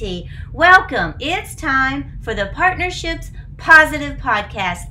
community. Welcome. It's time for the Partnerships Positive Podcast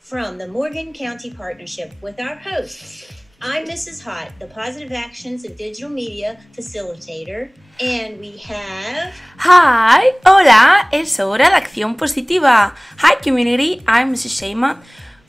from the Morgan County Partnership with our hosts. I'm Mrs. Hott, the Positive Actions and Digital Media Facilitator, and we have. Hi, hola, es hora de acción positiva. Hi, community. I'm Mrs. Sheima,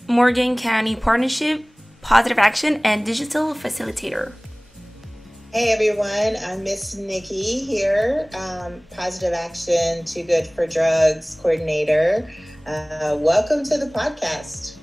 Morgan County Partnership, Positive Action, and Digital Facilitator. Hey everyone, I'm Miss Nikki here, um, Positive Action Too Good for Drugs Coordinator. Uh, welcome to the podcast.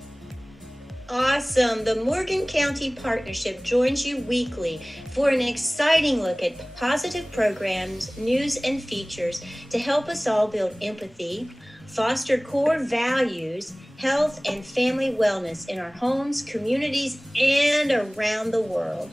Awesome. The Morgan County Partnership joins you weekly for an exciting look at positive programs, news, and features to help us all build empathy, foster core values, health, and family wellness in our homes, communities, and around the world.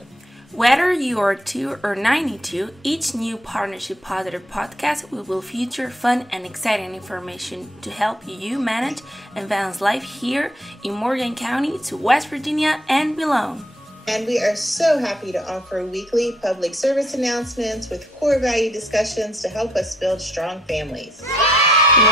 Whether you are 2 or 92, each new Partnership Positive podcast will feature fun and exciting information to help you manage and balance life here in Morgan County to West Virginia and beyond. And we are so happy to offer weekly public service announcements with core value discussions to help us build strong families.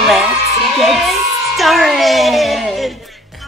Let's get started!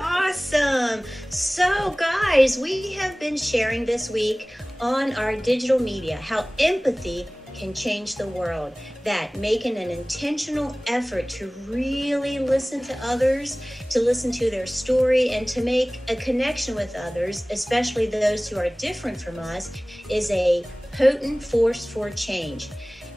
Awesome. So, guys, we have been sharing this week on our digital media how empathy can change the world. That making an intentional effort to really listen to others, to listen to their story, and to make a connection with others, especially those who are different from us, is a potent force for change.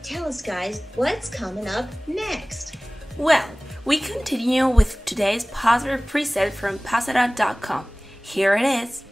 Tell us, guys, what's coming up next? Well, we continue with today's positive preset from Pasada.com. Here it is.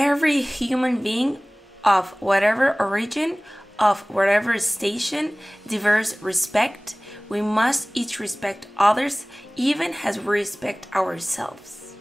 Every human being of whatever origin, of whatever station, deserves respect. We must each respect others, even as we respect ourselves.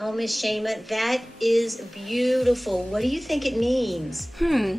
Oh, Miss Sheima, that is beautiful. What do you think it means? Hmm.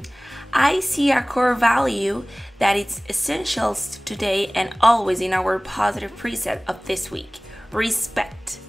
I see a core value that it's essential today and always in our positive preset of this week respect.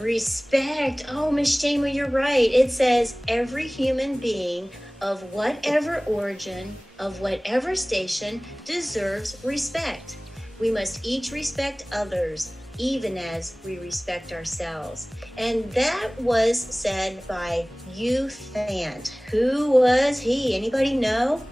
Respect. Oh, Miss Sheima, you're right. It says every human being of whatever origin, of whatever station, deserves respect. We must each respect others, even as we respect ourselves. And that was said by U Thant. Who was he? Anybody know?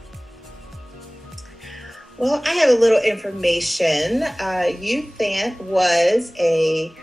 Well, I have a little information. Uh, U Thant was a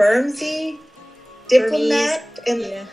Burmese diplomat Burmese, and yeah.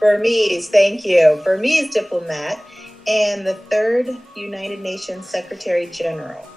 Burmese, thank you. Burmese diplomat and the third United Nations Secretary General.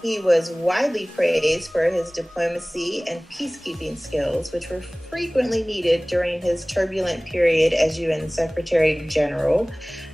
He was widely praised for his diplomacy and peacekeeping skills, which were frequently needed during his turbulent period as UN Secretary General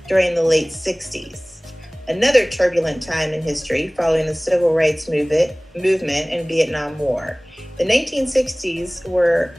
during the late 60s. Another turbulent time in history following the civil rights movement, movement and Vietnam War. The 1960s were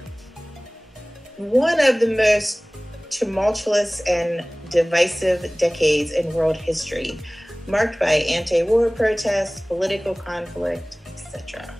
one of the most tumultuous and divisive decades in world history, marked by anti war protests, political conflict, etc.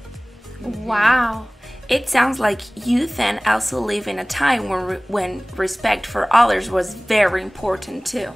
Wow. It sounds like you then also live in a time when, when respect for others was very important too.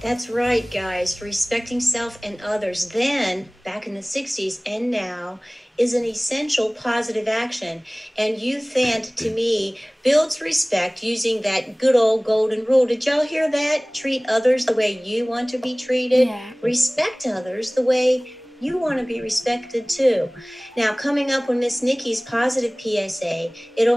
That's right, guys. Respecting self and others then, back in the 60s, and now is an essential positive action. And U Thant, to me, builds respect using that good old golden rule. Did y'all hear that? Treat others the way you want to be treated, Yeah. respect others the way you want to be respected too. Now, coming up with Miss Nikki's positive PSA, it'll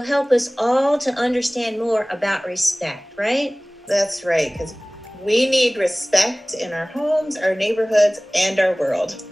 help us all to understand more about respect, right? That's right, because we need respect in our homes, our neighborhoods, and our world.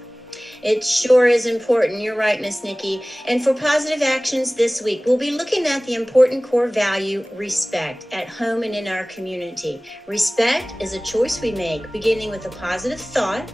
It sure is important. You're right, Miss Nikki. And for positive actions this week, we'll be looking at the important core value respect at home and in our community. Respect is a choice we make, beginning with a positive thought,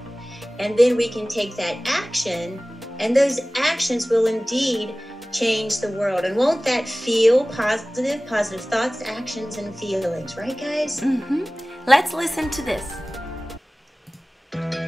and then we can take that action, and those actions will indeed change the world. And won't that feel positive? Positive thoughts, actions, and feelings, right, guys? hmm Let's listen to this.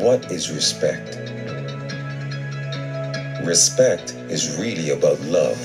What is respect? Respect is really about love.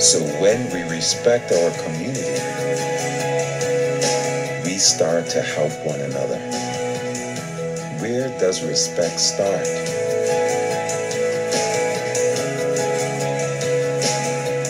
So when we respect our community, we start to help one another. Where does respect start?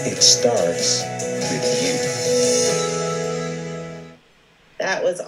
It starts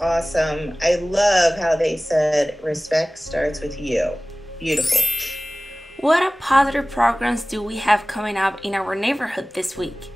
awesome. I love how they said respect starts with you. Beautiful. What a positive programs do we have coming up in our neighborhood this week?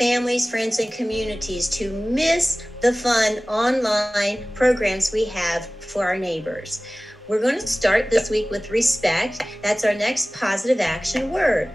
Families, friends, and communities to miss the fun online programs we have for our neighbors. We're going to start this week with respect. That's our next positive action word.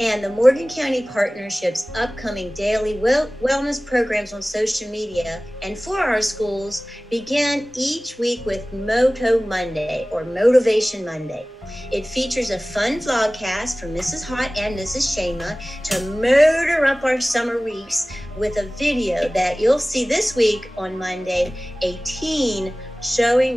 And the Morgan County Partnership's upcoming daily wellness programs on social media and for our schools begin each week with Moto Monday or Motivation Monday. It features a fun vlogcast from Mrs. Hott and Mrs. Sheima to motor up our summer weeks with a video that you'll see this week on Monday a teen showing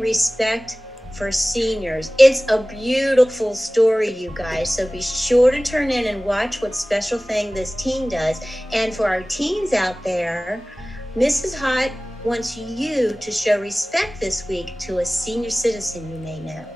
respect for seniors. It's a beautiful story, you guys. So be sure to turn in and watch what special thing this teen does. And for our teens out there, Mrs. Hott wants you to show respect this week to a senior citizen you may know.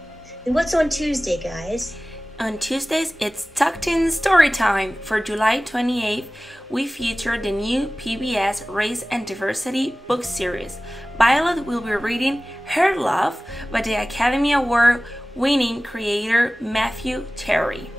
And what's on Tuesday, guys? On Tuesdays, it's Tucked In Story Time. For July 28th, we feature the new PBS Race and Diversity book series. Violet will be reading Hair Love by the Academy Award winning creator Matthew Cherry.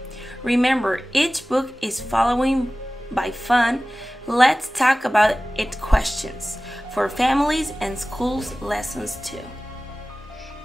Remember, each book is following by fun. Let's talk about it questions for families and schools lessons too.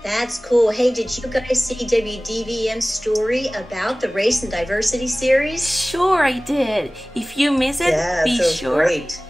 That's cool. Hey, did you guys see WDVM's story about the Race and Diversity series? Sure, I did. If you miss it, Yeah, be so sure great.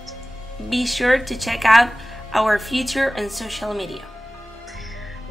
be sure to check out our future on social media.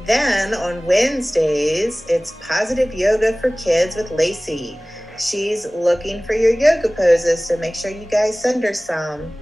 Then on Wednesdays, it's positive yoga for kids with Lacey. She's looking for your yoga poses, so make sure you guys send her some.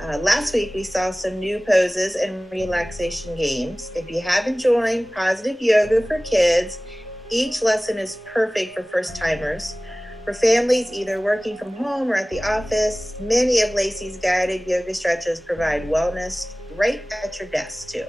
Uh, last week, we saw some new poses and relaxation games. If you haven't joined Positive Yoga for Kids, each lesson is perfect for first timers. For families either working from home or at the office, many of Lacey's guided yoga stretches provide wellness right at your desk, too.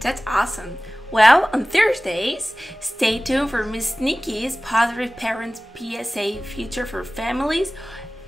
That's awesome. Well, on Thursdays, stay tuned for Miss Nikki's Positive Parents PSA Future for Families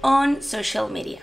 on social media.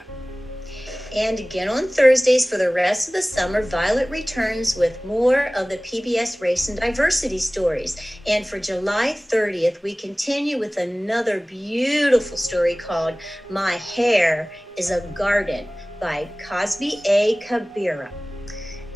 And again on Thursdays for the rest of the summer, Violet returns with more of the PBS Race and Diversity stories. And for July 30th, we continue with another beautiful story called My Hair is a Garden by Cozbi A. Cabrera.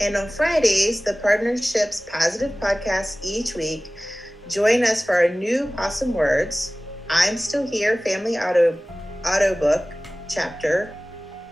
And on Fridays, the partnership's positive podcast each week. Join us for our new Possum Words. I'm still here, Family Auto Auto Book chapter,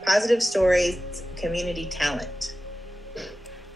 Positive Stories, Community Talent.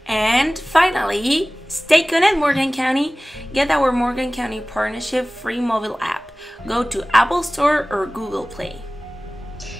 And finally, stay connected, Morgan County. Get our Morgan County Partnership free mobile app. Go to Apple Store or Google Play.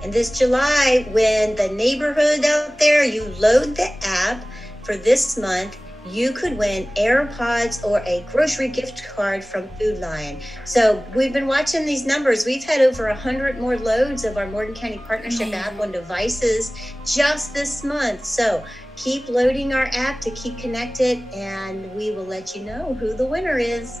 And this July, when the neighborhood out there, you load the app for this month, you could win AirPods or a grocery gift card from Food Lion. So we've been watching these numbers. We've had over 100 more loads of our Morgan County Partnership mm-hmm. app on devices just this month. So keep loading our app to keep connected, and we will let you know who the winner is.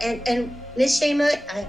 And, and Miss Sheima, I,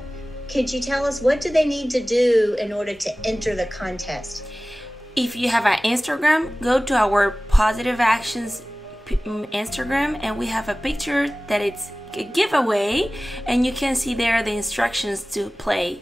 could you tell us what do they need to do in order to enter the contest? If you have an Instagram, go to our Positive Actions Instagram and we have a picture that it's a giveaway and you can see there the instructions to play.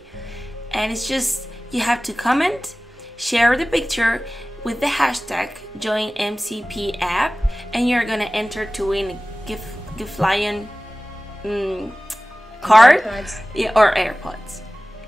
And it's just you have to comment, share the picture with the hashtag join MCP app and you're gonna enter to win a gift gift lion mm, card AirPods. yeah, or AirPods.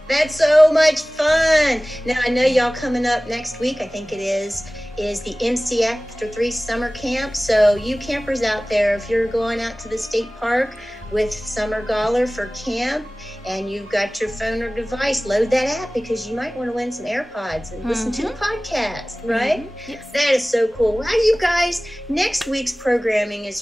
That's so much fun. Now I know y'all coming up next week, I think it is, is the MC After Three Summer Camp. So you campers out there, if you're going out to the state park with Summer Galler for camp and you've got your phone or device, load that app because you might want to win some AirPods and listen to the podcast, right? Yes. That is so cool. Wow, you guys, next week's programming is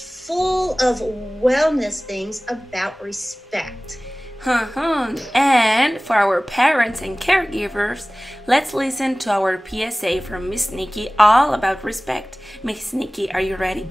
full of wellness things about respect. Uh-huh. And for our parents and caregivers, let's listen to our PSA from Miss Nikki all about respect. Miss Nikki, are you ready?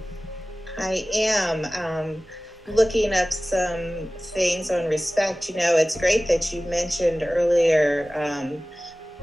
I am um, looking up some things on respect. You know, it's great that you mentioned earlier um,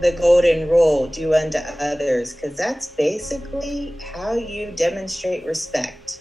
the golden rule do unto others, because that's basically how you demonstrate respect.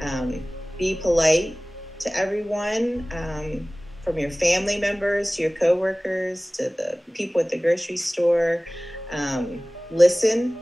Um, be polite to everyone, um, from your family members to your coworkers to the people at the grocery store. Um, listen,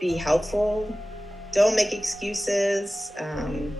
be helpful, don't make excuses um,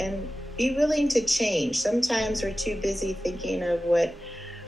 and be willing to change. Sometimes we're too busy thinking of what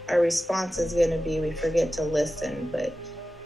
our response is going to be. We forget to listen. But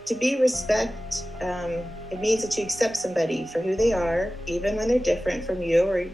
to be respect, um, it means that you accept somebody for who they are, even when they're different from you or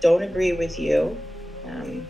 don't agree with you. Um,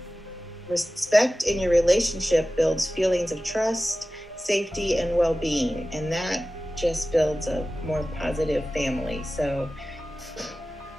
respect in your relationship builds feelings of trust, safety, and well being. And that just builds a more positive family. So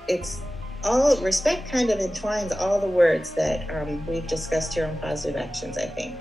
it's all respect kind of entwines all the words that um, we've discussed here on positive actions, I think.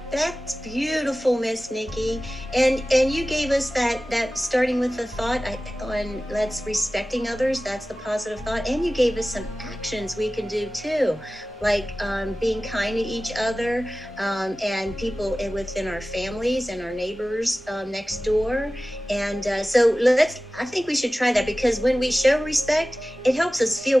That's beautiful, Miss Nikki. And and you gave us that that starting with the thought on let's respecting others. That's the positive thought. And you gave us some actions we can do too, like um, being kind to each other um, and people within our families and our neighbors um, next door. And uh, so let's. I think we should try that because when we show respect, it helps us feel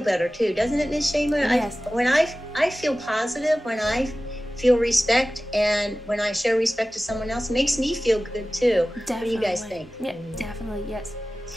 better too, doesn't it, Miss Sheima? Yes. I, when I I feel positive when I feel respect and when I show respect to someone else, it makes me feel good too. What do you guys think? Yeah, definitely, yes.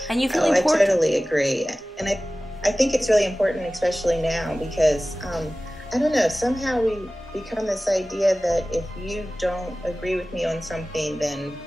And you feel Oh, I totally agree. And I, I think it's really important, especially now, because um, I don't know, somehow we become this idea that if you don't agree with me on something, then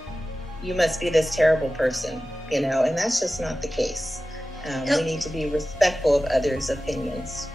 you must be this terrible person, you know, and that's just not the case. Um, Nope. We need to be respectful of others' opinions.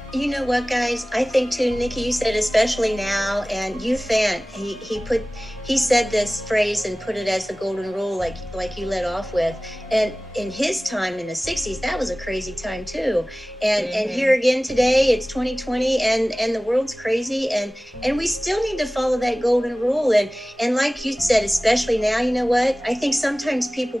You know what, guys? I think too, Nikki, you said especially now, and you Fan, he he put he said this phrase and put it as the golden rule, like like you led off with. And in his time in the '60s, that was a crazy time too. And and Mhm. here again today, it's 2020, and and the world's crazy, and and we still need to follow that golden rule. And and like you said, especially now, you know what? I think sometimes people,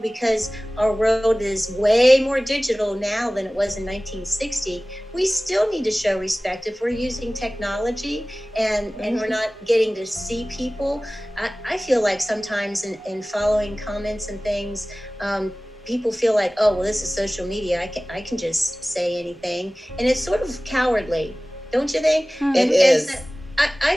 because our world is way more digital now than it was in 1960, we still need to show respect if we're using technology and and we're not getting to see people. I, I feel like sometimes in, in following comments and things, um, people feel like, oh well, this is social media. I can I can just say anything, and it's sort of cowardly, don't you think? Hmm. It And- and is. so I, I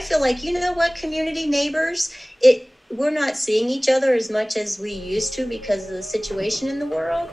feel like you know what community neighbors it we're not seeing each other as much as we used to because of the situation in the world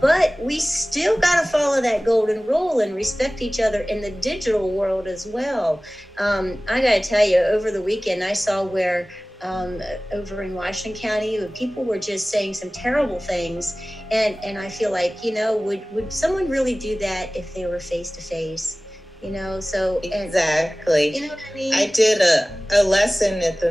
but we still got to follow that golden rule and respect each other in the digital world as well um, i got to tell you over the weekend i saw where um, over in washington county people were just saying some terrible things and and i feel like you know would would someone really do that if they were face to face you know so and, Exactly. you know what i mean I did a, a lesson at the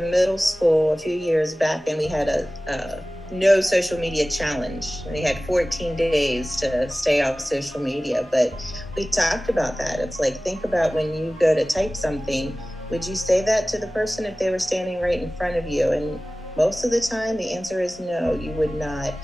middle school a few years back, and we had a, a no social media challenge. And we had 14 days to stay off social media. But we talked about that. It's like, think about when you go to type something, would you say that to the person if they were standing right in front of you? And most of the time, the answer is no, you would not.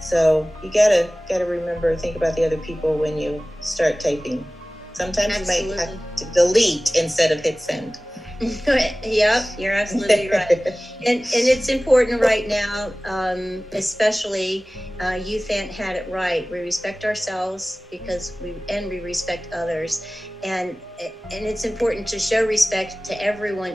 So you gotta gotta remember, think about the other people when you start typing. Sometimes you might have to delete instead of hit send. yep, you're absolutely right. And, and it's important right now, um, especially uh, U Thant had it right. We respect ourselves because we and we respect others, and and it's important to show respect to everyone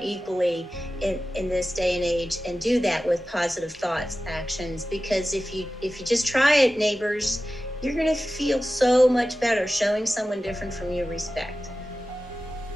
equally in, in this day and age, and do that with positive thoughts, actions. Because if you if you just try it, neighbors, you're gonna feel so much better showing someone different from you respect.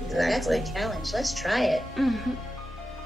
So that's my challenge. Let's try it. Mhm.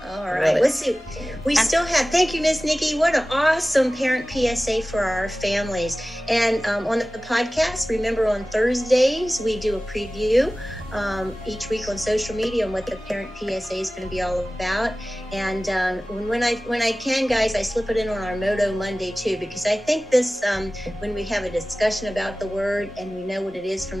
All right, let's see. We still have, thank you, Miss Nikki. What an awesome parent PSA for our families. And um, on the podcast, remember on Thursdays, we do a preview um, each week on social media on what the parent PSA is going to be all about. And um, when, when I when I can, guys, I slip it in on our Moto Monday too, because I think this, um, when we have a discussion about the word and we know what it is from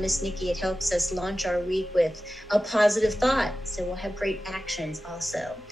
Miss Nikki, it helps us launch our week with a positive thought. So we'll have great actions also.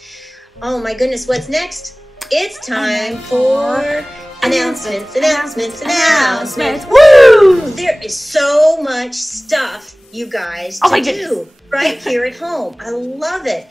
Oh my goodness, what's next? It's time for announcements, announcements, announcements. Woo! There is so much stuff, you guys, to Oh do right here at home. I love it.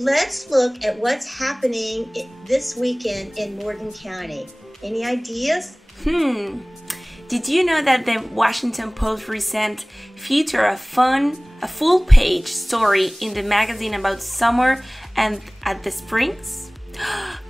Let's look at what's happening this weekend in Morgan County. Any ideas? Hmm. Did you know that the Washington Post recent featured a fun, a full page story in the magazine about summer and at the springs?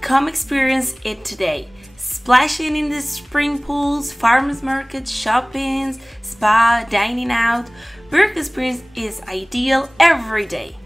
Come experience it today. Splashing in the spring pools, farmers markets, shoppings, spa, dining out. Berkeley Springs is ideal every day.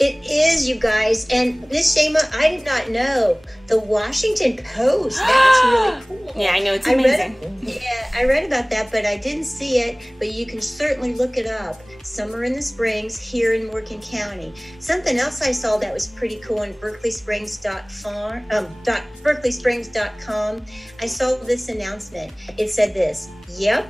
It is, you guys. And Miss Shema, I did not know the Washington Post. That's really cool. Yeah, I know it's I read amazing. Yeah, I read about that, but I didn't see it. But you can certainly look it up. Summer in the Springs here in Morgan County. Something else I saw that was pretty cool on BerkeleySprings.farm, um, dot, BerkeleySprings.com. I saw this announcement. It said this Yep,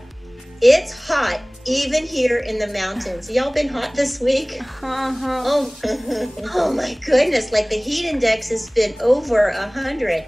it's hot even here in the mountains. Y'all been hot this week? Uh-huh. Oh, oh my goodness! Like the heat index has been over a hundred,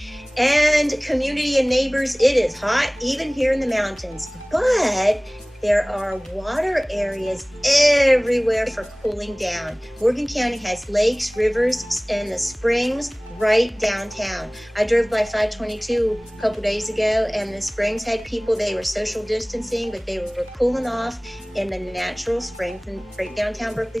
and community and neighbors, it is hot even here in the mountains. But there are water areas everywhere for cooling down. Morgan County has lakes, rivers, and the springs right downtown. I drove by 522 a couple days ago, and the springs had people. They were social distancing, but they were cooling off in the natural springs in right downtown Berkeley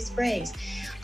Springs.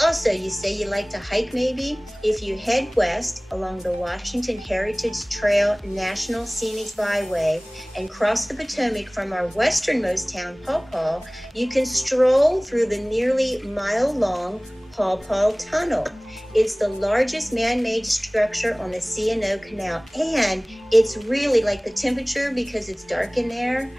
Also, you say you like to hike maybe? If you head west along the Washington Heritage Trail National Scenic Byway and cross the Potomac from our westernmost town, Paw Paw, you can stroll through the nearly mile long Paw Paw Tunnel. It's the largest man made structure on the C&O Canal, and it's really like the temperature because it's dark in there.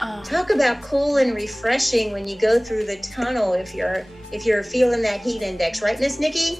Oh. Talk about cool and refreshing when you go through the tunnel if you're if you're feeling that heat index, right, Miss Nikki?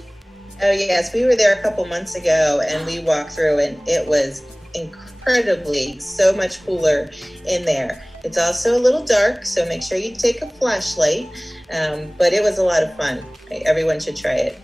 Oh yes, we were there a couple months ago and we walked through and it was incredibly so much cooler in there. It's also a little dark, so make sure you take a flashlight. Um, but it was a lot of fun. Everyone should try it.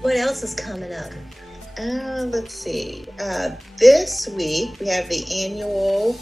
What else is coming up? Uh, let's see. Uh, this week we have the annual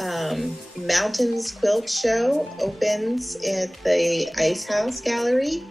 um, Mountains Quilt Show opens at the Ice House Gallery.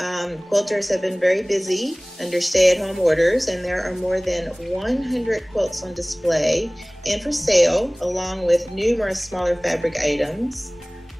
Um, quilters have been very busy under stay at home orders, and there are more than 100 quilts on display and for sale, along with numerous smaller fabric items.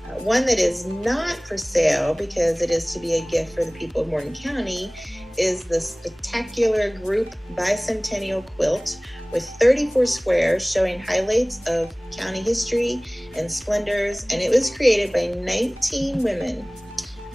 Uh, one that is not for sale because it is to be a gift for the people of Morgan County is the spectacular group bicentennial quilt with 34 squares showing highlights of county history and splendors, and it was created by 19 women.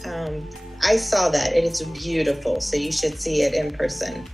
Um, I saw that and it's beautiful, so you should see it in person.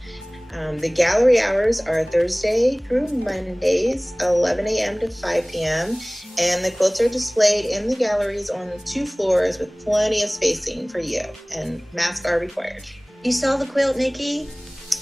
Um, the gallery hours are Thursday through Mondays, 11 a.m. to 5 p.m., and the quilts are displayed in the galleries on two floors with plenty of spacing for you, and masks are required. You saw the quilt, Nikki?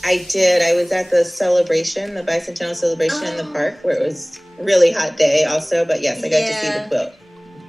I did. I was at the celebration, the bicentennial celebration in Oh. the park, where it was really hot day, also. But yes, I got to see the quilt.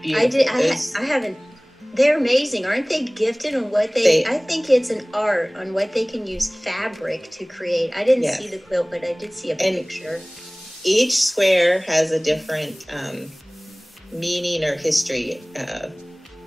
Beautiful. I did. I, ha- I haven't. They're amazing, aren't they? Gifted on what they, They- I think it's an art on what they can use fabric to create. I didn't Yes. see the quilt, but I did see a And- picture. each square has a different um, meaning or history uh,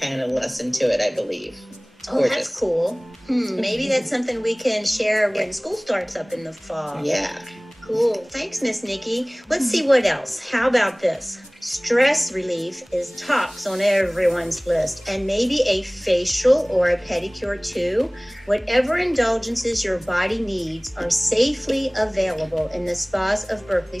kind of lesson to it, I believe. It's Oh, that's cool. Hmm, maybe that's something we can share when school starts up in the fall. Yeah. Cool. Thanks, Miss Nikki. Let's see what else. How about this? Stress relief is tops on everyone's list, and maybe a facial or a pedicure too. Whatever indulgences your body needs are safely available in the spas of Berkeley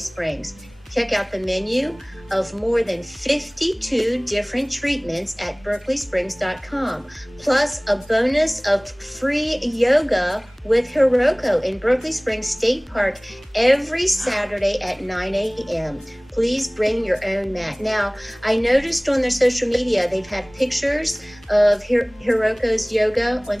Springs. Check out the menu of more than 52 different treatments at berkeley-springs.com, plus a bonus of free yoga with Hiroko in Berkeley Springs State Park every Saturday at 9 a.m. Please bring your own mat. Now, I noticed on their social media they've had pictures of Hir- Hiroko's yoga on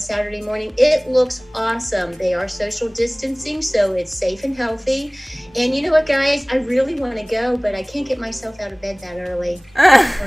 Saturday morning. It looks awesome. They are social distancing, so it's safe and healthy. And you know what, guys? I really want to go, but I can't get myself out of bed that early. I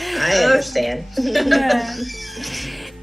oh. understand.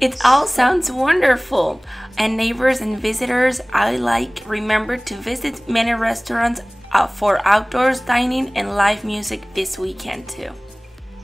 It all sounds wonderful. And neighbors and visitors I like, remember to visit many restaurants uh, for outdoors dining and live music this weekend too.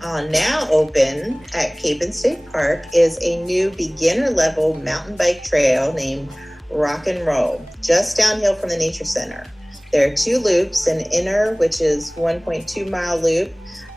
Uh, now open at Cacapon State Park is a new beginner level mountain bike trail named Rock and Roll, just downhill from the Nature Center. There are two loops an inner, which is 1.2 mile loop,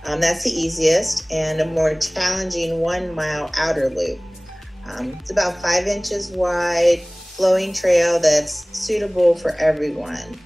um, that's the easiest, and a more challenging one mile outer loop. Um, it's about five inches wide, flowing trail that's suitable for everyone.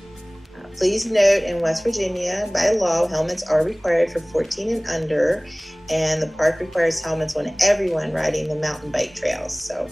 Uh, please note in West Virginia, by law, helmets are required for 14 and under, and the park requires helmets on everyone riding the mountain bike trails. So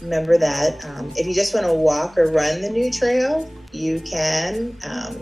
remember that. Um, if you just want to walk or run the new trail, you can. Um,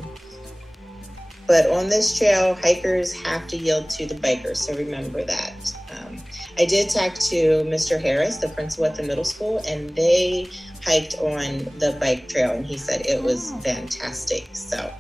but on this trail, hikers have to yield to the bikers, so remember that. I did talk to Mr. Harris, the principal at the middle school, and they hiked on the bike trail, and he said it was fantastic. So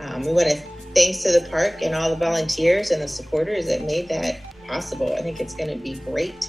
um, we want to thanks to the park and all the volunteers and the supporters that made that possible. I think it's going to be great.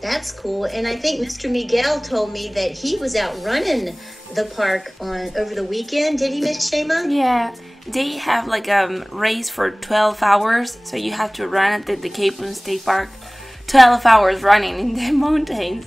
That's cool. And I think Mr. Miguel told me that he was out running the park on over the weekend. Did he, Miss Sheima? Yeah, they have like a um, race for 12 hours, so you have to run at the, the Cacapon State Park 12 hours running in the mountains.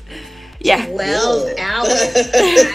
Yeah. 12 hours.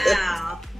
wow.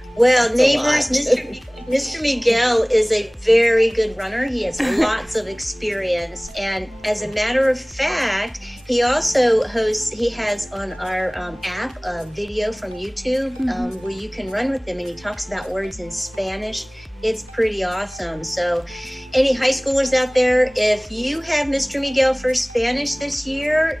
Well, That's neighbors. Mr. Mr. Miguel is a very good runner. He has lots of experience. And as a matter of fact, he also hosts, he has on our um, app a video from YouTube um, where you can run with him and he talks about words in Spanish. It's pretty awesome. So, any high schoolers out there, if you have Mr. Miguel for Spanish this year,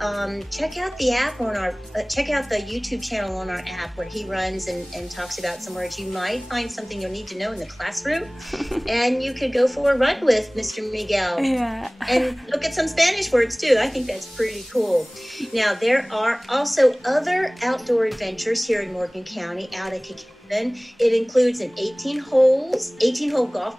um, check out the app on our, uh, check out the YouTube channel on our app where he runs and, and talks about some words. You might find something you'll need to know in the classroom, and you could go for a run with Mr. Miguel Yeah. and look at some Spanish words too. I think that's pretty cool. Now, there are also other outdoor adventures here in Morgan County out at It includes an 18 holes, 18 hole golf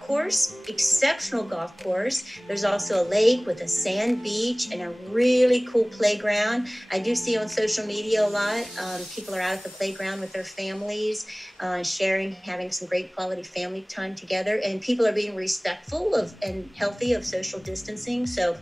course, exceptional golf course. There's also a lake with a sand beach and a really cool playground. I do see on social media a lot. Um, people are out at the playground with their families, uh, sharing, having some great quality family time together, and people are being respectful of and healthy of social distancing. So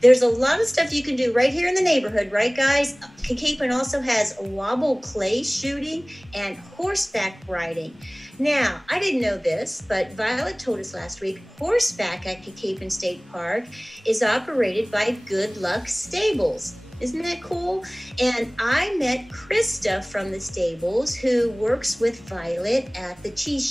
there's a lot of stuff you can do right here in the neighborhood, right, guys? Cacapon also has wobble clay shooting and horseback riding. Now, I didn't know this, but Violet told us last week horseback at Cacapon State Park is operated by Good Luck Stables. Isn't that cool? And I met Krista from the stables who works with Violet at the cheese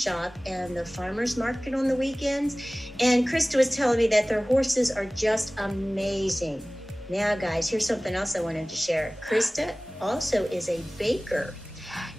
shop and the farmer's market on the weekends. And Krista was telling me that their horses are just amazing. Now, guys, here's something else I wanted to share. Krista also is a baker.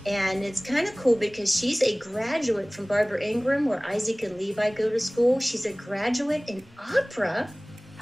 And it's kind of cool because she's a graduate from Barbara Ingram, where Isaac and Levi go to school. She's a graduate in opera.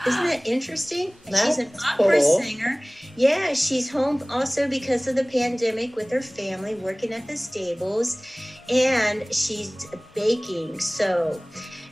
Isn't that interesting? And she's an That's opera cool. singer. Yeah, she's home also because of the pandemic with her family, working at the stables, and she's baking. So,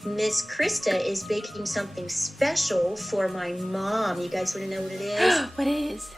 Miss Krista is baking something special for my mom. You guys want to know what it is? what is?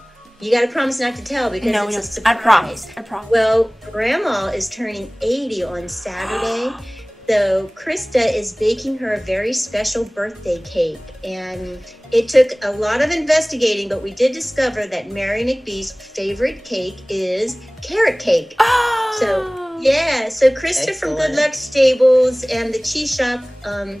You got to promise not to tell because No, it's no, a I surprise. promise. I promise. Well, Grandma is turning 80 on Saturday. So Krista is baking her a very special birthday cake. And it took a lot of investigating, but we did discover that Mary McBee's favorite cake is carrot cake. Oh. So yeah, so Krista from Good Luck Stables and the cheese shop, um,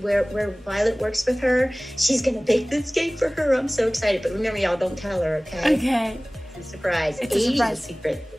where where Violet works with her, she's gonna bake this cake for her. I'm so excited. But remember, y'all don't tell her, okay? Okay. It's a surprise. It's a 80 surprise. Secret.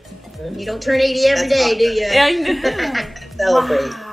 You don't turn 80 every That's day, do you? Yeah, I know. Celebrate. Wow.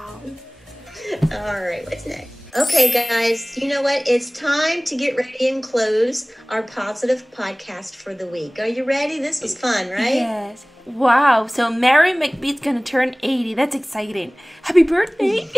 All right, what's next? Okay, guys, you know what? It's time to get ready and close our positive podcast for the week. Are you ready? This was fun, right? Yes. Wow. So Mary McBeat's gonna turn 80. That's exciting. Happy birthday.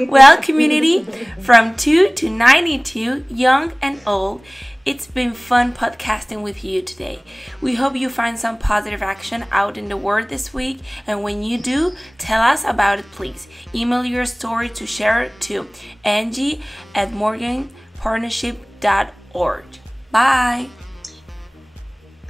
well, community, from 2 to 92, young and old, it's been fun podcasting with you today. We hope you find some positive action out in the world this week. And when you do, tell us about it, please. Email your story to share to Angie at morganpartnership.org. Bye.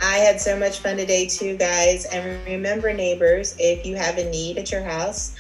I had so much fun today, too, guys. And remember, neighbors, if you have a need at your house,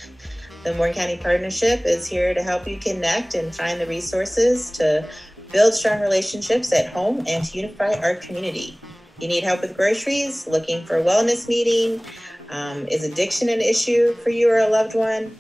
the Morgan County Partnership is here to help you connect and find the resources to build strong relationships at home and to unify our community. You need help with groceries, looking for a wellness meeting, um, is addiction an issue for you or a loved one?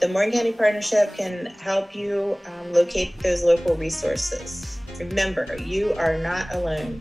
The Morgan County Partnership can help you um, locate those local resources. Remember, you are not alone.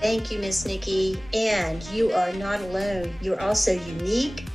Thank you, Miss Nikki. And you are not alone. You're also unique.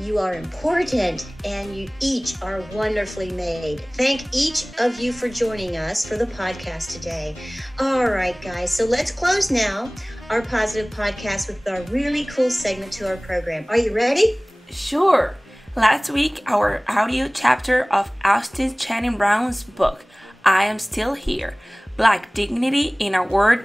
You are important and you each are wonderfully made. Thank each of you for joining us for the podcast today. All right, guys, so let's close now our positive podcast with our really cool segment to our program. Are you ready? Sure. Last week, our audio chapter of Austin Channing Brown's book, I Am Still Here Black Dignity in a World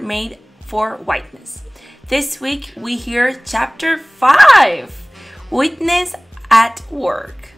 Made for Whiteness. This week, we hear chapter 5 Witness at Work.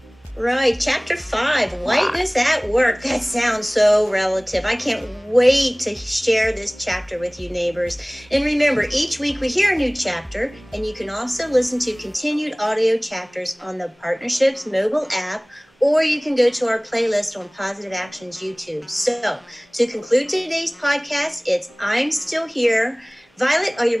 Right, chapter five, whiteness at work. That sounds so relative. I can't wait to share this chapter with you, neighbors. And remember, each week we hear a new chapter, and you can also listen to continued audio chapters on the Partnerships mobile app, or you can go to our playlist on Positive Actions YouTube. So, to conclude today's podcast, it's I'm Still Here. Violet, are you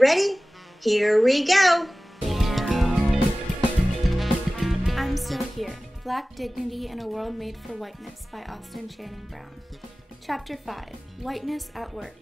ready? Here we go. Black Dignity in a World Made for Whiteness by Austin Channing Brown. Chapter 5 Whiteness at Work.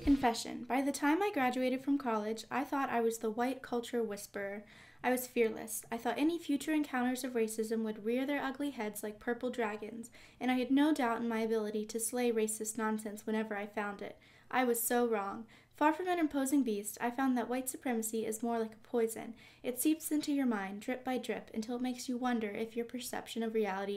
Confession By the time I graduated from college, I thought I was the white culture whisperer. I was fearless. I thought any future encounters of racism would rear their ugly heads like purple dragons, and I had no doubt in my ability to slay racist nonsense whenever I found it. I was so wrong. Far from an imposing beast, I found that white supremacy is more like a poison. It seeps into your mind, drip by drip, until it makes you wonder if your perception of reality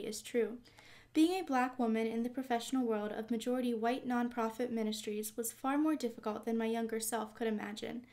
is true. Being a black woman in the professional world of majority white nonprofit ministries was far more difficult than my younger self could imagine.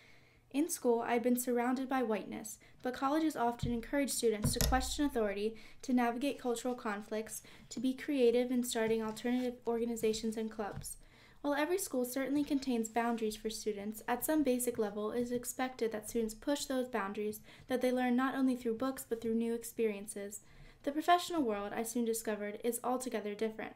In school, I had been surrounded by whiteness, but colleges often encourage students to question authority, to navigate cultural conflicts, to be creative in starting alternative organizations and clubs. While every school certainly contains boundaries for students, at some basic level it is expected that students push those boundaries that they learn not only through books but through new experiences. The professional world, I soon discovered, is altogether different.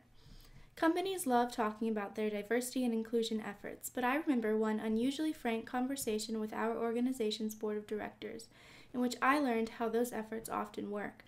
Companies love talking about their diversity and inclusion efforts, but I remember one unusually frank conversation with our organization's board of directors, in which I learned how those efforts often work.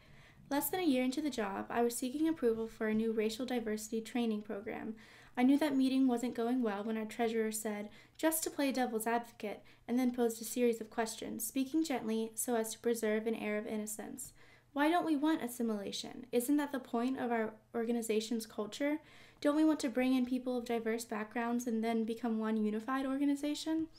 Less than a year into the job, I was seeking approval for a new racial diversity training program. I knew that meeting wasn't going well when our treasurer said, just to play devil's advocate, and then posed a series of questions, speaking gently so as to preserve an air of innocence. Why don't we want assimilation? Isn't that the point of our organization's culture? Don't we want to bring in people of diverse backgrounds and then become one unified organization?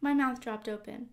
My mouth dropped open,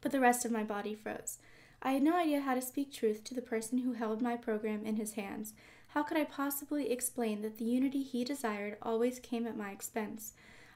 but the rest of my body froze. I had no idea how to speak truth to the person who held my program in his hands. How could I possibly explain that the unity he desired always came at my expense?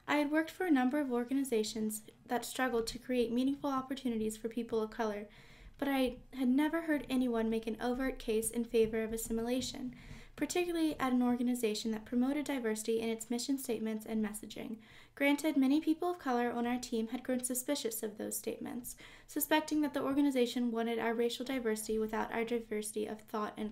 I had worked for a number of organizations that struggled to create meaningful opportunities for people of color, but I had never heard anyone make an overt case in favor of assimilation, particularly at an organization that promoted diversity in its mission statements and messaging. Granted, many people of color on our team had grown suspicious of those statements, suspecting that the organization wanted our racial diversity without our diversity of thought and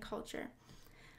culture.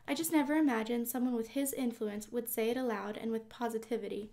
I just never imagined someone with his influence would say it aloud and with positivity.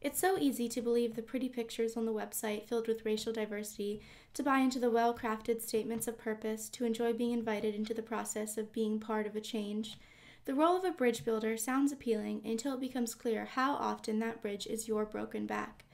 It's so easy to believe the pretty pictures on the website filled with racial diversity, to buy into the well crafted statements of purpose, to enjoy being invited into the process of being part of a change. The role of a bridge builder sounds appealing until it becomes clear how often that bridge is your broken back.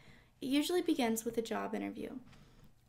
It usually begins with a job interview.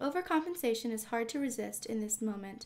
Overcompensation is hard to resist in this moment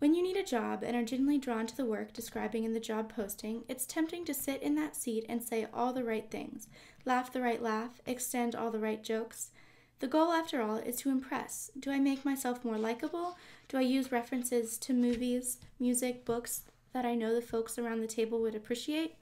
When you need a job and are genuinely drawn to the work describing in the job posting, it's tempting to sit in that seat and say all the right things, laugh the right laugh, extend all the right jokes. The goal, after all, is to impress. Do I make myself more likable? Do I use references to movies, music, books that I know the folks around the table would appreciate?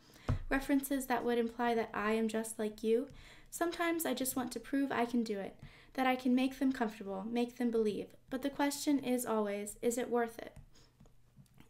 References that would imply that I am just like you? Sometimes I just want to prove I can do it, that I can make them comfortable, make them believe. But the question is always is it worth it?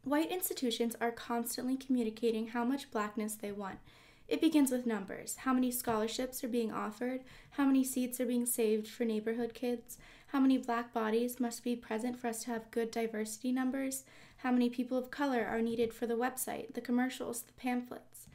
White institutions are constantly communicating how much blackness they want. It begins with numbers how many scholarships are being offered, how many seats are being saved for neighborhood kids, how many black bodies must be present for us to have good diversity numbers, how many people of color are needed for the website, the commercials, the pamphlets.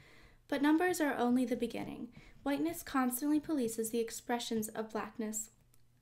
But numbers are only the beginning. Whiteness constantly polices the expressions of blackness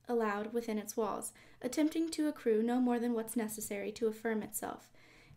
allowed within its walls, attempting to accrue no more than what's necessary to affirm itself.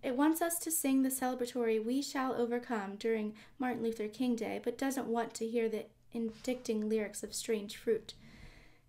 It wants us to sing the celebratory We Shall Overcome during Martin Luther King Day, but doesn't want to hear the indicting lyrics of Strange Fruit.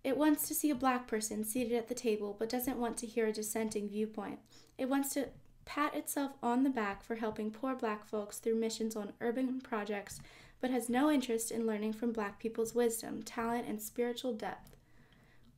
It wants to see a black person seated at the table, but doesn't want to hear a dissenting viewpoint. It wants to pat itself on the back for helping poor black folks through missions on urban projects, but has no interest in learning from black people's wisdom, talent, and spiritual depth.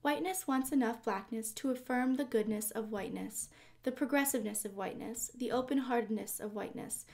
Whiteness wants enough blackness to affirm the goodness of whiteness the progressiveness of whiteness, the open heartedness of whiteness.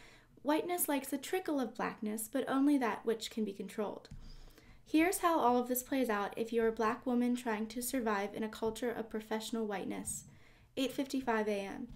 Whiteness likes a trickle of blackness, but only that which can be controlled. Here's how all of this plays out if you're a black woman trying to survive in a culture of professional whiteness. 8:55 a.m.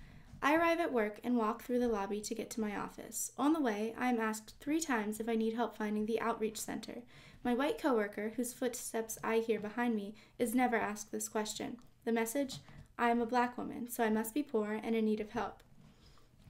I arrive at work and walk through the lobby to get to my office. On the way, I am asked 3 times if I need help finding the outreach center. My white coworker, whose footsteps I hear behind me, is never asked this question. The message, I am a black woman, so I must be poor and in need of help.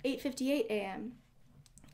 8:58 a.m.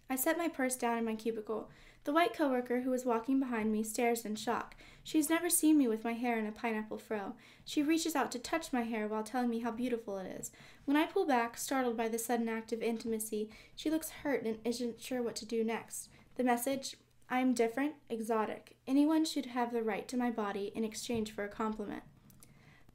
I set my purse down in my cubicle. The white coworker who was walking behind me stares in shock. She has never seen me with my hair in a pineapple fro. She reaches out to touch my hair while telling me how beautiful it is. When I pull back, startled by the sudden act of intimacy, she looks hurt and isn't sure what to do next. The message I am different, exotic. Anyone should have the right to my body in exchange for a compliment.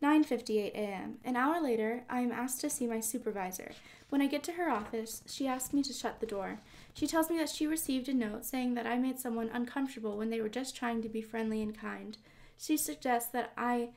9:58 a.m. An hour later, I am asked to see my supervisor. When I get to her office, she asks me to shut the door. She tells me that she received a note saying that I made someone uncomfortable when they were just trying to be friendly and kind. She suggests that I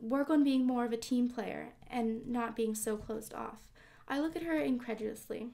work on being more of a team player and not being so closed off. I look at her incredulously.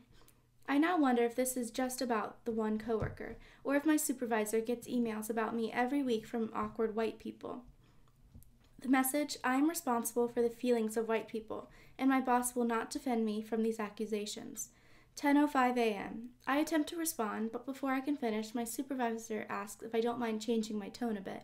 I now wonder if this is just about the one coworker, or if my supervisor gets emails about me every week from awkward white people. The message I am responsible for the feelings of white people, and my boss will not defend me from these accusations. 10:05 a.m. I attempt to respond, but before I can finish, my supervisor asks if I don't mind changing my tone a bit.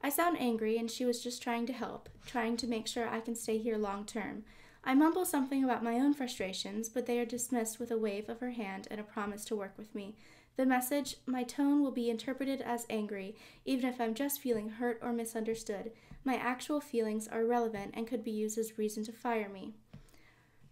I sound angry, and she was just trying to help, trying to make sure I can stay here long term. I mumble something about my own frustrations, but they are dismissed with a wave of her hand and a promise to work with me. The message, my tone will be interpreted as angry, even if I'm just feeling hurt or misunderstood. My actual feelings are relevant and could be used as reason to fire me.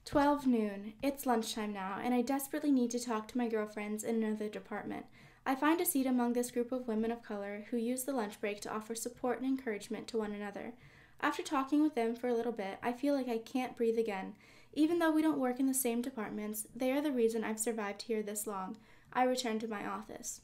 12 noon. It's lunchtime now, and I desperately need to talk to my girlfriends in another department. I find a seat among this group of women of color who use the lunch break to offer support and encouragement to one another. After talking with them for a little bit, I feel like I can't breathe again. Even though we don't work in the same departments, they are the reason I've survived here this long. I return to my office.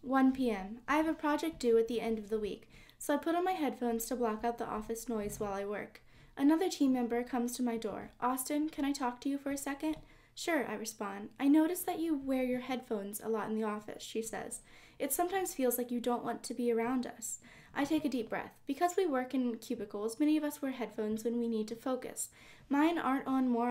1 p.m. I have a project due at the end of the week so I put on my headphones to block out the office noise while I work. Another team member comes to my door. Austin, can I talk to you for a second? Sure, I respond. I notice that you wear your headphones a lot in the office, she says. It sometimes feels like you don't want to be around us. I take a deep breath. Because we work in cubicles, many of us wear headphones when we need to focus. Mine aren't on more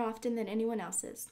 often than anyone else's.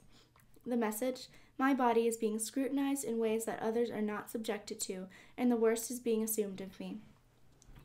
The message My body is being scrutinized in ways that others are not subjected to, and the worst is being assumed of me.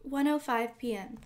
1:05 p.m.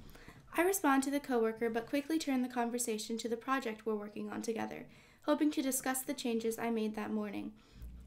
I respond to the coworker but quickly turn the conversation to the project we're working on together, hoping to discuss the changes I made that morning.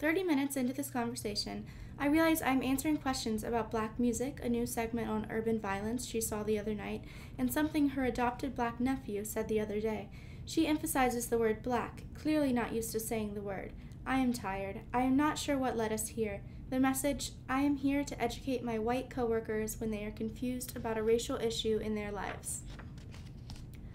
30 minutes into this conversation, I realize I'm answering questions about black music, a new segment on urban violence she saw the other night, and something her adopted black nephew said the other day. She emphasizes the word black, clearly not used to saying the word. I am tired. I am not sure what led us here. The message I am here to educate my white coworkers when they are confused about a racial issue in their lives.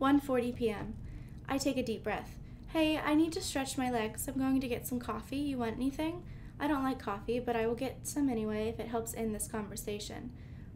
1:40 p.m. I take a deep breath. Hey, I need to stretch my legs. I'm going to get some coffee. You want anything? I don't like coffee, but I will get some anyway if it helps end this conversation.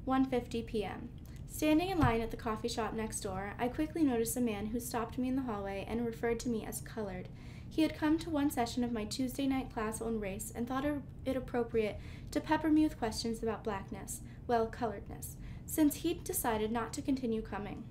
1:50 p.m. Standing in line at the coffee shop next door, I quickly noticed a man who stopped me in the hallway and referred to me as colored. He had come to one session of my Tuesday night class on race and thought it appropriate to pepper me with questions about blackness, well, coloredness, since he'd decided not to continue coming.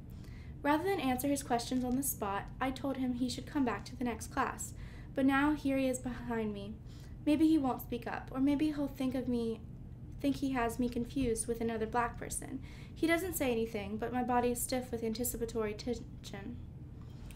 Rather than answer his questions on the spot, I told him he should come back to the next class. But now here he is behind me. Maybe he won't speak up, or maybe he'll think of me think he has me confused with another black person. He doesn't say anything, but my body is stiff with anticipatory tension.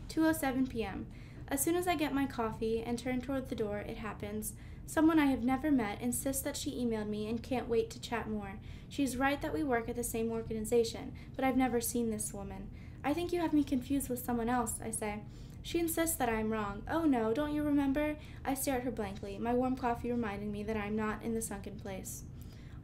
2:07 p.m. As soon as I get my coffee and turn toward the door, it happens. Someone I have never met insists that she emailed me and can't wait to chat more. She's right that we work at the same organization, but I've never seen this woman. I think you have me confused with someone else, I say. She insists that I am wrong. Oh no, don't you remember? I stare at her blankly, my warm coffee reminding me that I am not in the sunken place.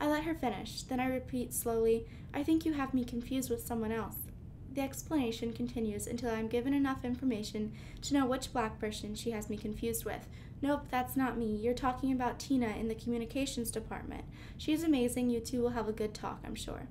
I let her finish, then I repeat slowly, I think you have me confused with someone else. The explanation continues until I am given enough information to know which black person she has me confused with. Nope, that's not me. You're talking about Tina in the communications department. She's amazing. You two will have a good talk, I'm sure.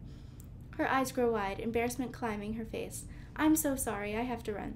Her eyes grow wide, embarrassment climbing her face. I'm so sorry. I have to run.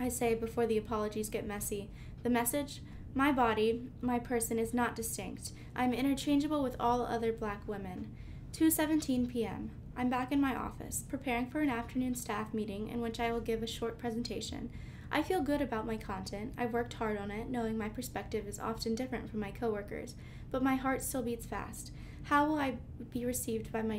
I say before the apologies get messy. The message? My body, my person is not distinct. I'm interchangeable with all other black women. 2:17 p.m. I'm back in my office, preparing for an afternoon staff meeting in which I will give a short presentation. I feel good about my content. I've worked hard on it, knowing my perspective is often different from my coworkers, but my heart still beats fast. How will I be received by my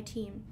team?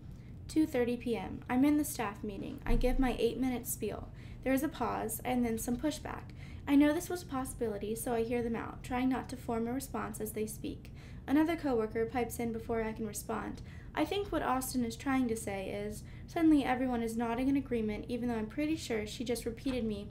2:30 p.m. I'm in the staff meeting. I give my 8-minute spiel. There is a pause and then some pushback. I know this was a possibility, so I hear them out, trying not to form a response as they speak. Another coworker pipes in before I can respond. I think what Austin is trying to say is suddenly everyone is nodding in agreement, even though I'm pretty sure she just repeated me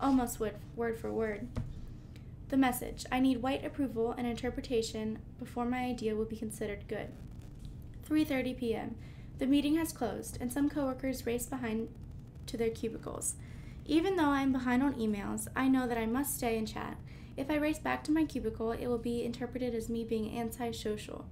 almost word, for word. The message I need white approval and interpretation before my idea will be considered good. 3:30 p.m. The meeting has closed, and some coworkers race behind to their cubicles. Even though I am behind on emails, I know that I must stay and chat. If I race back to my cubicle, it will be interpreted as me being antisocial.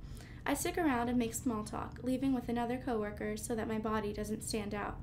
I stick around and make small talk, leaving with another coworker so that my body doesn't stand out.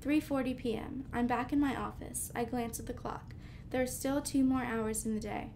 3:40 p.m. I'm back in my office. I glance at the clock. There are still 2 more hours in the day.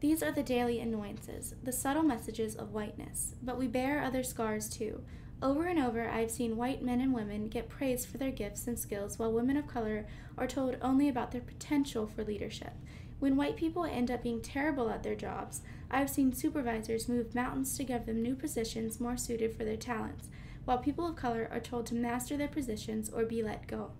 These are the daily annoyances, the subtle messages of whiteness, but we bear other scars too. Over and over, I have seen white men and women get praised for their gifts and skills, while women of color are told only about their potential for leadership. When white people end up being terrible at their jobs, I have seen supervisors move mountains to give them new positions more suited for their talents, while people of color are told to master their positions or be let go.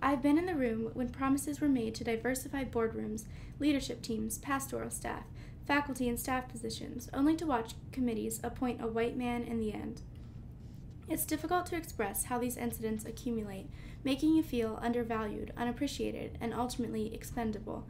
I've been in the room when promises were made to diversify boardrooms, leadership teams, pastoral staff, faculty, and staff positions, only to watch committees appoint a white man in the end. It's difficult to express how these incidents accumulate, making you feel undervalued, unappreciated, and ultimately expendable.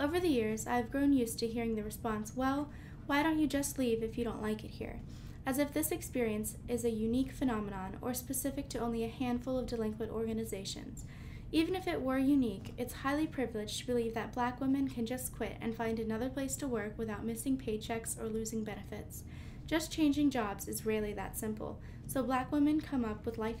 Over the years, I have grown used to hearing the response, Well, why don't you just leave if you don't like it here? As if this experience is a unique phenomenon or specific to only a handful of delinquent organizations. Even if it were unique, it's highly privileged to believe that black women can just quit and find another place to work without missing paychecks or losing benefits. Just changing jobs is rarely that simple, so black women come up with life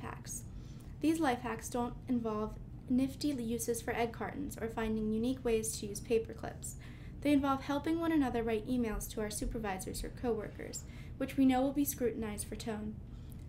hacks. These life hacks don't involve nifty uses for egg cartons or finding unique ways to use paper clips. They involve helping one another write emails to our supervisors or coworkers, which we know will be scrutinized for tone.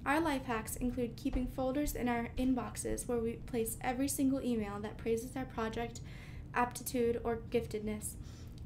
Our life hacks include keeping folders in our inboxes where we place every single email that praises our project, aptitude, or giftedness.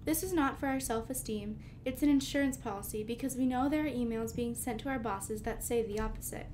This is not for our self esteem, it's an insurance policy because we know there are emails being sent to our bosses that say the opposite.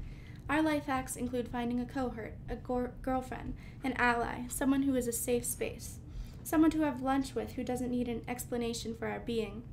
Our life hacks include finding a cohort, a go- girlfriend, an ally, someone who is a safe space, someone to have lunch with who doesn't need an explanation for our being.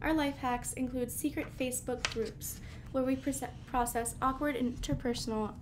Our life hacks include secret Facebook groups where we process awkward interpersonal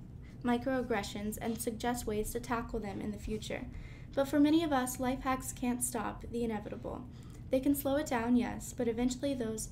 microaggressions and suggest ways to tackle them in the future. But for many of us, life hacks can't stop the inevitable. They can slow it down, yes, but eventually those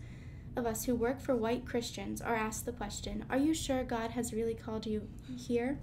of us who work for white Christians are asked the question Are you sure God has really called you here?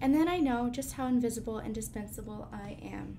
And then I know just how invisible and dispensable I am.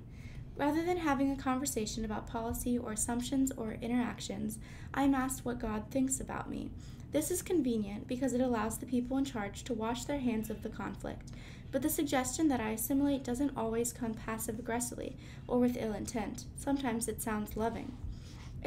Rather than having a conversation about policy or assumptions or interactions, I'm asked what God thinks about me. This is convenient because it allows the people in charge to wash their hands of the conflict, but the suggestion that I assimilate doesn't always come passive aggressively or with ill intent. Sometimes it sounds loving.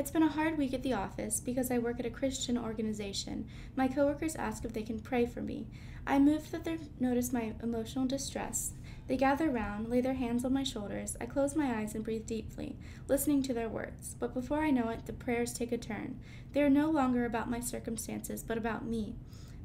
It's been a hard week at the office because I work at a Christian organization. My coworkers ask if they can pray for me. I'm moved that they notice my emotional distress. They gather round, lay their hands on my shoulders. I close my eyes and breathe deeply, listening to their words. But before I know it, the prayers take a turn. They are no longer about my circumstances, but about me.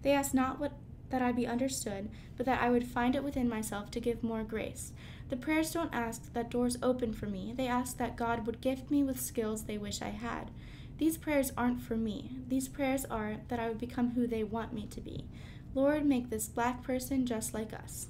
They ask not what that I be understood, but that I would find it within myself to give more grace. The prayers don't ask that doors open for me, they ask that God would gift me with skills they wish I had. These prayers aren't for me. These prayers are that I would become who they want me to be. Lord, make this black person just like us.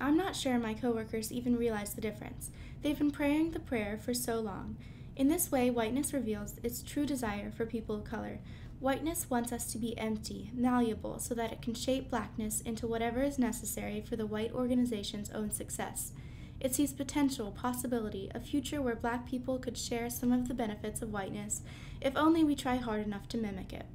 I'm not sure my coworkers even realize the difference. They've been praying the prayer for so long. In this way, whiteness reveals its true desire for people of color. Whiteness wants us to be empty, malleable, so that it can shape blackness into whatever is necessary for the white organization's own success. It sees potential, possibility, a future where black people could share some of the benefits of whiteness if only we try hard enough to mimic it.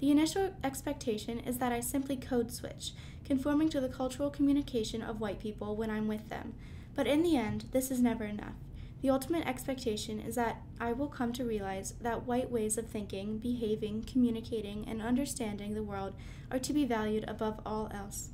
The initial expectation is that I simply code switch, conforming to the cultural communication of white people when I'm with them. But in the end, this is never enough. The ultimate expectation is that I will come to realize that white ways of thinking, behaving, communicating, and understanding the world are to be valued above all else.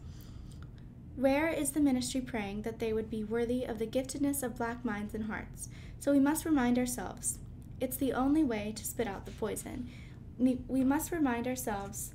Where is the ministry praying that they would be worthy of the giftedness of black minds and hearts. So we must remind ourselves it's the only way to spit out the poison. We must remind ourselves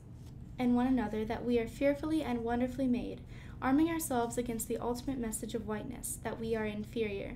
and one another that we are fearfully and wonderfully made, arming ourselves against the ultimate message of whiteness, that we are inferior.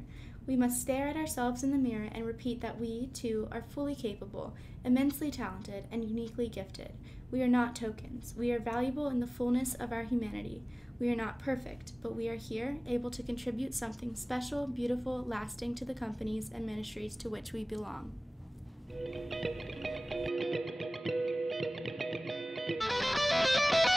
We must stare at ourselves in the mirror and repeat that we, too, are fully capable, immensely talented, and uniquely gifted. We are not tokens. We are valuable in the fullness of our humanity. We are not perfect, but we are here, able to contribute something special, beautiful, lasting to the companies and ministries to which we belong.